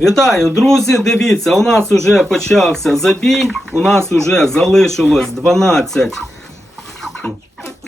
Вітаю, друзі! Дивіться, у нас вже почався забій. У нас вже залишилось 12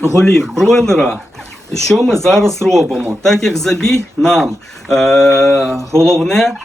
голів бройлера. Що ми зараз робимо? Так як забій, нам е- головне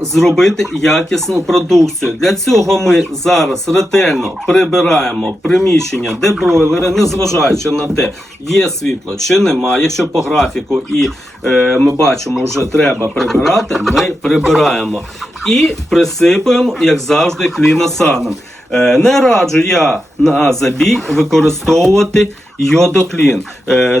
зробити якісну продукцію. Для цього ми зараз ретельно прибираємо приміщення, де бройлери, незважаючи на те, є світло чи немає. Якщо по графіку і е, ми бачимо, вже треба прибирати, ми прибираємо і присипаємо, як завжди, кліносаном. Е, Не раджу я на забій використовувати йодоклін, е,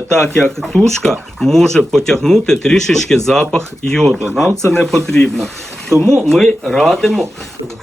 так як тушка може потягнути трішечки запах йоду. Нам це не потрібно. Тому ми радимо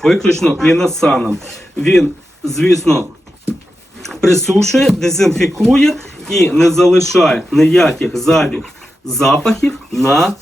виключно кліносаном. Він, звісно, присушує, дезінфікує і не залишає ніяких зайвих запахів на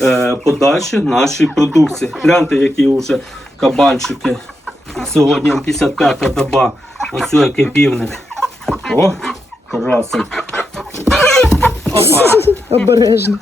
е, подальші нашій продукції. Гляньте, які вже кабанчики. Сьогодні 55-та доба. Ось який півник. О, красень. Обережно.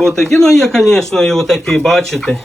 Отакі, ну є, звісно, і отакий, бачите.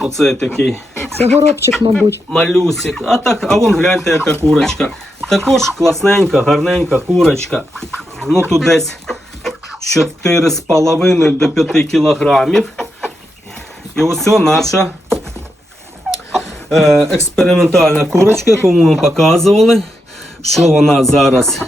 Оцей такий Це горобчик, мабуть. малюсик. А так, а вон гляньте, яка курочка. Також класненька, гарненька курочка. Ну тут десь 4,5 до 5 кілограмів. І ось наша е, експериментальна курочка, яку ми показували. Що вона зараз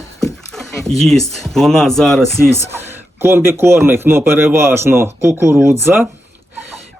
їсть? Вона зараз їсть комбікормик, але переважно кукурудза.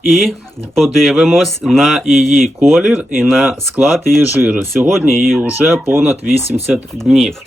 І подивимось на її колір і на склад її жиру. Сьогодні їй вже понад 80 днів.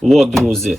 От, друзі.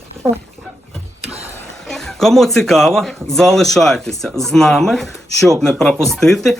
Кому цікаво, залишайтеся з нами, щоб не пропустити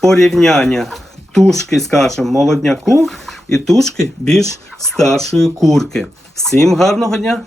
порівняння тушки, скажімо, молодняку і тушки більш старшої курки. Всім гарного дня!